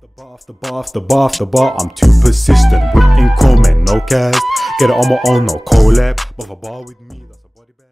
the bar, the bar, the bar, the bar. I'm too persistent. Whipping chrome and no cast. Get it on my own, no collab. But a bar with me, that's a body bag.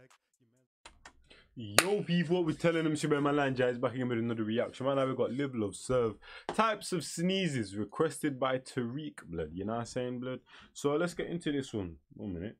Yo, people, what we telling them? Shibba my line, guys, back again with another reaction. Right now, we've got Live, Love, Serve. Types of sneezes requested by Tariq, blood. You know what I'm saying, blood? So let's get into this one. One minute.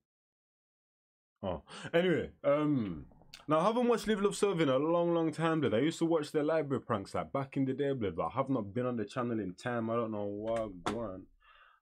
Oh, anyway, um, now I haven't watched Live Love Serve in a long, long time, blood. I used to watch their library pranks like back in the day, blood, but I have not been on the channel in time. I don't know what going.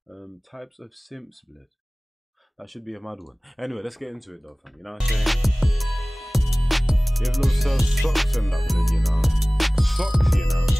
Um, types of simps, blood. That should be a mad one. Anyway, let's get into it though, fam. You know what I'm saying? Serve socks and that, blood. You know, socks, you know.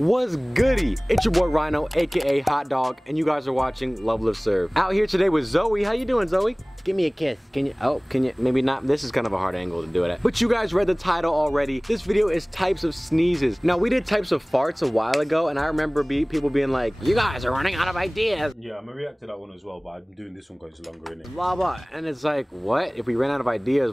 What's goody? It's your boy Rhino, aka Hot Dog, and you guys are watching Love Live Serve. Out here today with Zoe. How you doing, Zoe? Give me a kiss. Can you? Oh, can you? Maybe not. This is kind of a hard angle to do it at. But you guys read the title already. This video is types of sneezes. Now we did types of farts a while ago, and I remember be, people being like, "You guys are running out of ideas." Yeah, I'm gonna react to that one as well, but I'm doing this one because it's longer, innit? Blah blah, and it's like, what? If we ran out of ideas,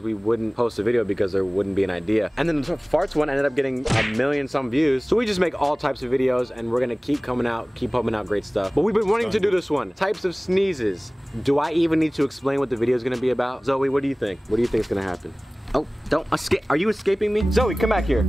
we wouldn't post a video because there wouldn't be an idea. And then the farts one ended up getting a million some views. So we just make all types of videos, and we're gonna keep coming out, keep pumping out great stuff. But we've been wanting to do this one. Types of sneezes. Do I even need to explain what the video is gonna be about? Zoe, what do you think? What do you think is gonna happen? Oh, don't escape. Are you escaping me? Zoe, come back here.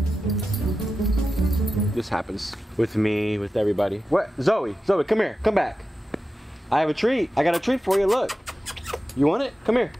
This happens with me, with everybody. What? Zoe, Zoe, come here. Come back. I have a treat. I got a treat for you. Look. You want it? Come here.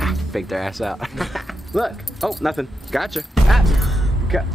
Ah, fake their ass out. Look. Oh, nothing. Gotcha. Ah. Got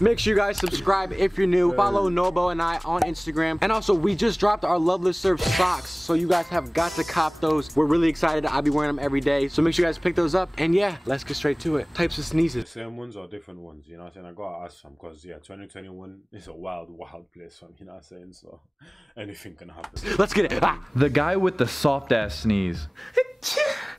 Make sure you guys subscribe if you're new. Follow Nobo and I on Instagram. And also, we just dropped our Loveless Live Serve socks. So you guys have got to cop those. We're really excited. I'll be wearing them every day. So make sure you guys pick those up. And yeah, let's get straight to it. Types of The sneezes. same ones or different ones, you know what I'm saying? I gotta ask some because yeah, 2021 is a wild, wild place, fam, you know what I'm saying? So anything can happen. Let's get it. Ah. The guy with the soft ass sneeze.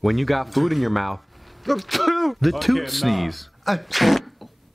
When you got food in your mouth. The Okay, toot nah.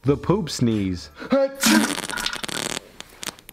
The poop sneeze.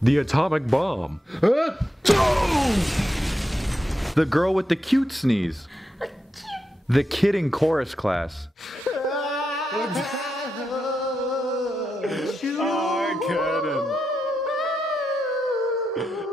The atomic bomb. The girl with the cute sneeze. The kid in chorus class.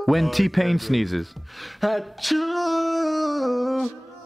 When T Pain sneezes.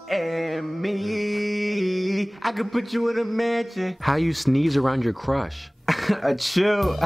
And me. I could put you in a mansion. How you sneeze around your crush? Achoo.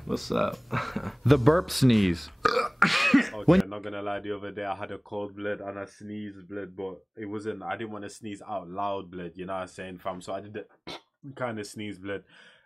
What's up? The burp sneeze. Okay, When- I'm not gonna lie, the other day I had a cold blood and I sneezed blood, but it wasn't, I didn't want to sneeze out loud blood, you know what I'm saying, fam? So I did the kind of sneeze blood.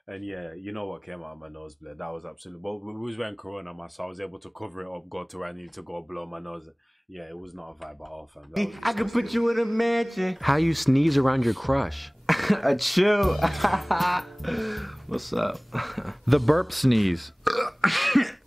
And yeah, you know what came out of my nose, blood. That was absolutely. But we was wearing Corona, man, so I was able to cover it up, go to where I needed to go, blow my nose. Yeah, it was not a vibe at all, fam. I could put you in a mansion. How you sneeze around your crush? Achoo. What's up? The burp sneeze.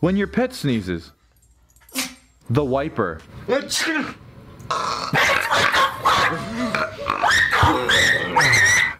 When your pet sneezes. The wiper.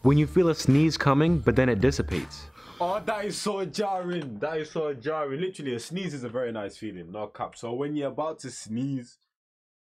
When you feel a sneeze coming, but then it dissipates. Oh, that is so jarring. That is so jarring. Literally, a sneeze is a very nice feeling, no cap. So when you're about to sneeze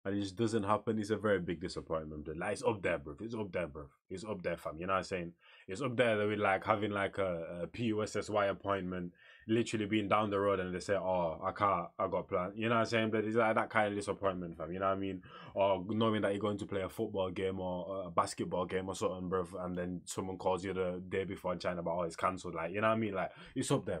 and it just doesn't happen, it's a very big disappointment. Like, it's up there, bro. It's up there, bro. It's up there, fam. You know what I'm saying? It's up there with like having like a, a PUSSY appointment, literally being down the road and they say, oh, I can't, I got plans. You know what I'm saying? But it's like that kind of disappointment, fam. You know what I mean? Or knowing that you're going to play a football game or a basketball game or something, bro, and then someone calls you the day before in China about, oh, it's cancelled. Like, you know what I mean? Like, it's up there,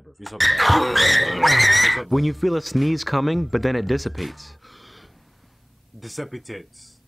bro. It's up there. When you feel a sneeze coming, but then it dissipates. Dissipates.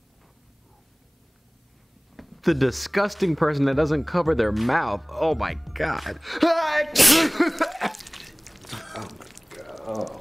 The disgusting person that doesn't cover their mouth. Oh my god.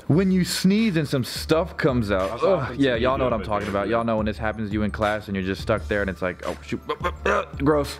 When you sneeze and some stuff comes out. Ugh, yeah, y'all know what I'm talking about. Y'all know when this happens to you in class and you're just stuck there and it's like, oh shoot. Gross.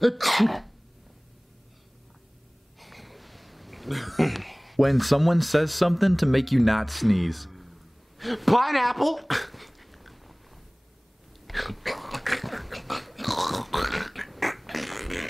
when someone says something to make you not sneeze. Pineapple!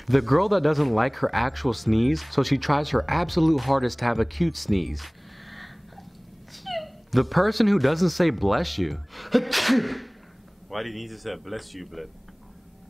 The girl that doesn't like her actual sneeze, so she tries her absolute hardest to have a cute sneeze. The person who doesn't say bless you. Why do you need to say bless you, blood?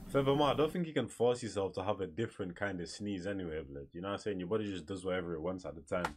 Furthermore, I don't think you can force yourself to have a different kind of sneeze anyway, blood. You know what I'm saying? Your body just does whatever it wants at the time.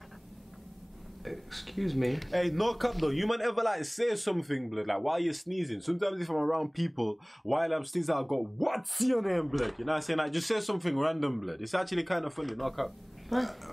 Excuse me. Hey, no cap though. You might ever like say something, blood, like while you're sneezing. Sometimes if I'm around people, while I'm sneezing, I'll go, What's your name, blood? You know what I'm saying? Like just say something random, blood. It's actually kind of funny, no cap.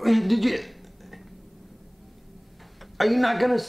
Did you? Are you not gonna?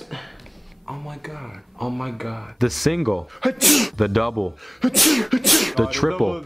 Oh my god. Oh my god. The single. Oh, the double. the Oh, triple.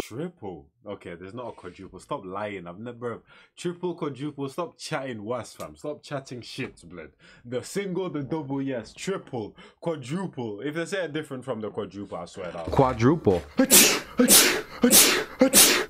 Triple. Okay, there's not a quadruple. Stop lying. I've never triple, quadruple. Stop chatting worse, fam. Stop chatting shit, blood. The single, the double, yes. Triple, quadruple. If they say it different from the quadruple, I swear that. Quadruple.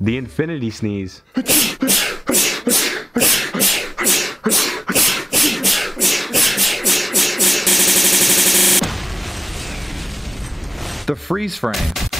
the infinity sneeze. The freeze frame.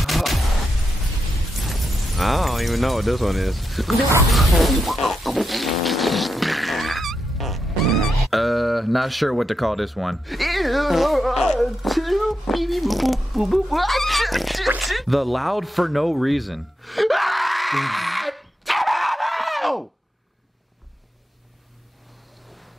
I don't even know what this one is. Uh, not sure what to call this one. The loud for no reason. What?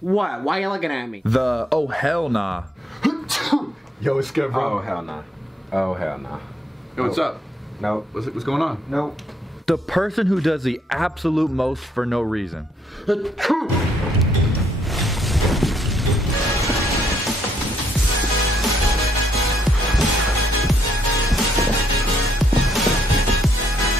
Why you looking at me? The oh hell nah. Yo, it's good, bro. Oh hell no. Oh hell no. Yo, what's up? Nope. What's, what's going on? Nope. The person who does the absolute most for no reason.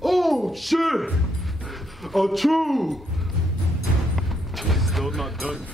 Oh shit! A true. Still not done.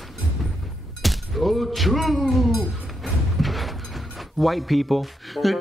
A true. White people. They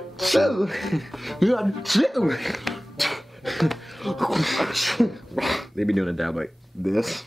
be doing a dab like this.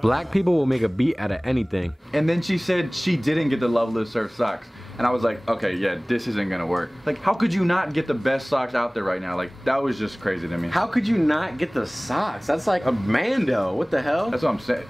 Black people will make a beat out of anything. And then she said she didn't get the Love Loveless Surf socks. And I was like, okay, yeah, this isn't gonna work. Like, how could you not get the best socks out there right now? Like, that was just crazy to me. How could you not get the socks? That's like a Mando. What the hell? That's what I'm saying.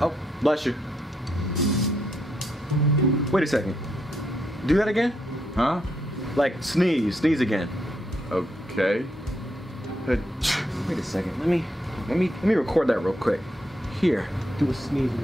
Oh, bless you. Wait a second. Do that again? Huh? Like sneeze, sneeze again. Okay. Uh, wait a second. Let me, let me, let me record that real quick. Here, do a sneeze in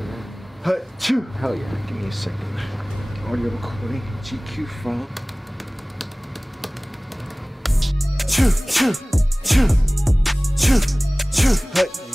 there. Uh, Hell yeah! Give me a second. Audio recording, GQ file.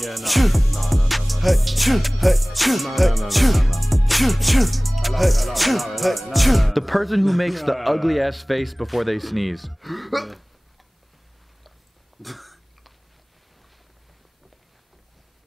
Yeah, no. No, no, no, no. No, no, no, no, no. Allow it, allow it, allow it, allow it. The person who makes the ugly ass face before they sneeze.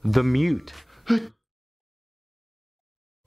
The mute.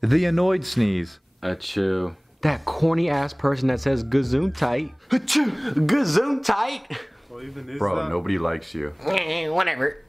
The annoyed sneeze. Achoo. That corny ass person that says gesundheit. Gazoon tight. What even is Bro, that? nobody likes you. Eh, eh, whatever.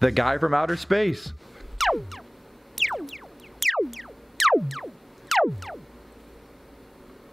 The guy from outer space.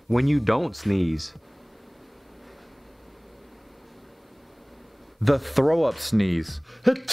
When you don't sneeze. The throw up sneeze. Actually,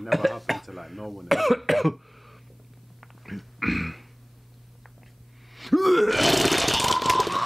never happened to like no one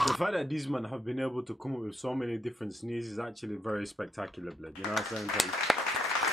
the fact that these men have been able to come up with so many different sneezes is actually very spectacular, blood. You know what I'm saying? Like,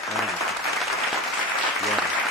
yeah. yeah.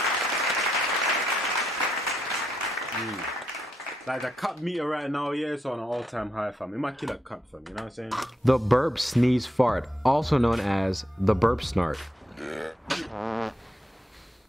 Mm. Like the cut meter right now, yeah, it's on an all-time high, fam. Immaculate cut, fam. You know what I'm saying? The burp sneeze fart, also known as the burp snort.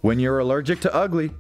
When you're allergic to ugly.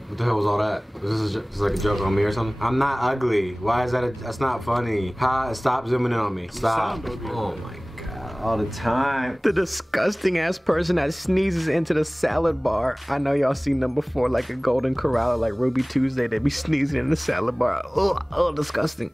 What the hell was all that? Is this, a, this is like a joke on me or something? I'm not ugly. Why is that? A, that's not funny. Ha! Stop zooming in on me. Stop. Oh my god! All the time. The disgusting ass person that sneezes into the salad bar. I know y'all seen them before, like a Golden Corral, like Ruby Tuesday. They be sneezing in the salad bar. Oh, oh, disgusting.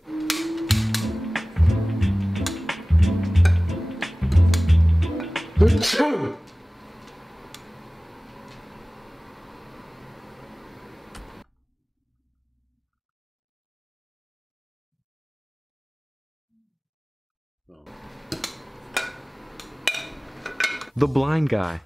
the blind guy.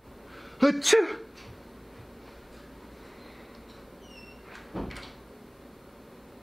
Achoo!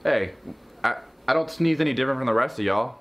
Hey, I, I don't sneeze any different from the rest of y'all.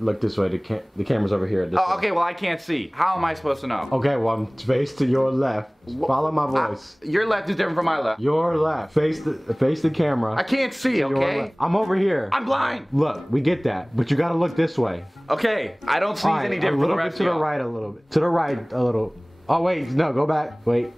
Look this way. The cam- the camera's over here. This Oh, way. okay, well, I can't see. How am I supposed to know? Okay, well, I'm face to your left. Follow my I- voice. your left is different from my left. Your left. Face the face the camera. I can't see, okay? I'm over here. I'm blind. Look, we get that, but you gotta look this way. Okay, I don't see right, any a different from little bit to the right, a little bit. To the right, a little. Oh wait, no, go back. Wait.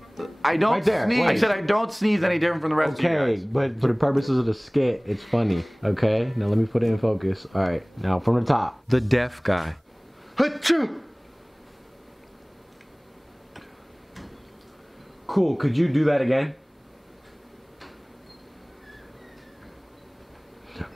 I don't Right there, sneeze. I said I don't sneeze any different from the rest Okay, of you guys. Okay, but for the purposes of the skit, it's funny. Okay, now let me put it in focus. All right, now from the top. The deaf guy. Achoo! Cool. Could you do that again?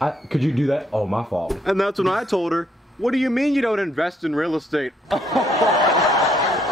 I, could you do that? Oh, my fault. And that's when I told her, "What do you mean you don't invest in real estate?"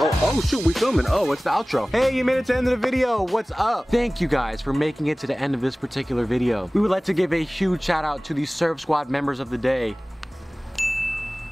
Oh, oh shoot, we filming. Oh, it's the outro. Hey, you made it to the end of the video. What's up? Thank you guys for making it to the end of this particular video. We would like to give a huge shout out to the Serve Squad members of the day.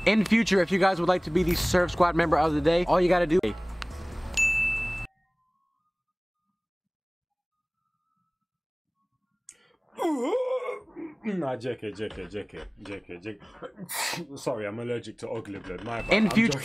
In future, if you guys would like to be the Serve Squad member of the day, all you gotta do Nah, JK, JK, JK, JK, JK. Sorry, I'm allergic to ugly blood. My bad. In future-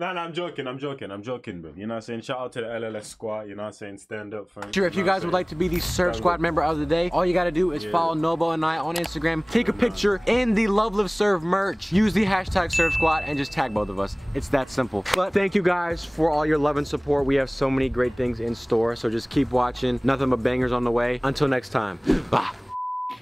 joking. Nah, nah, I'm joking, I'm joking, I'm joking, bro. You know what I'm saying? Shout out to the LLS squad, you know what I'm saying? Stand up for Sure, if you guys would like to be the Serve Squad member of the day, all you gotta do is Yeah. follow Nobo and I on Instagram, take a picture in the Love Live Serve merch, use the hashtag Serve Squad, and just tag both of us. It's that simple. But thank you guys for all your love and support. We have so many great things in store, so just keep watching. Nothing but bangers on the way. Until next time. Bye.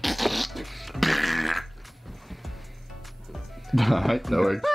Alright, that works.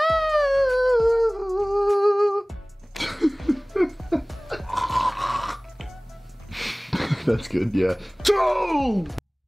That's good, yeah.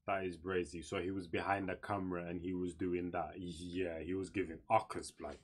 That is crazy. So he was behind the camera and he was doing that. Yeah, he was giving Ockers blood.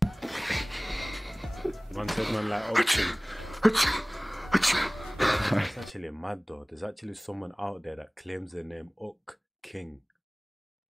Man said man like Oxen. It's actually mad though. There's actually someone out there that claims the name Oak King.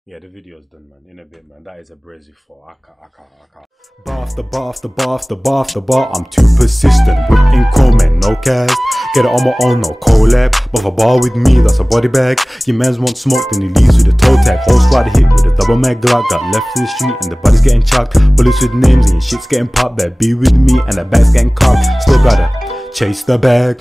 Yeah, the video's done, man. In a bit, man. That is a brazy for. I can't, I can't, I can't. Bar after bar after bar after bar after bar. I'm too persistent. Whipping comment, no cast. Get it on my own, no collab. But a bar with me, that's a body bag. Your man's want smoke, then he leaves with a toe tag. Whole squad hit with a double mag Glock. Got left in the street and the body's getting chucked. Bullets with names and your shit's getting popped. Better be with me and the bag's getting cocked. Still gotta chase the bag,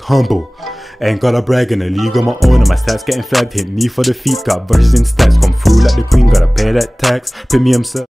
humble. Ain't gotta brag in a league on my own and my stats getting flagged. Hit me for the feet, got verses in stats. Come through like the queen, gotta pay that tax. Premium sir.